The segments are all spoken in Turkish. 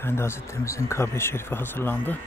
Efendi Hazretlerimizin kabri şerifi hazırlandı.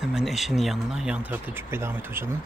Hemen eşinin yanına, yan tarafta Cübbeli Ahmet Hoca'nın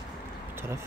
bu taraf.